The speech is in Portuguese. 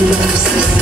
Metamorphosis.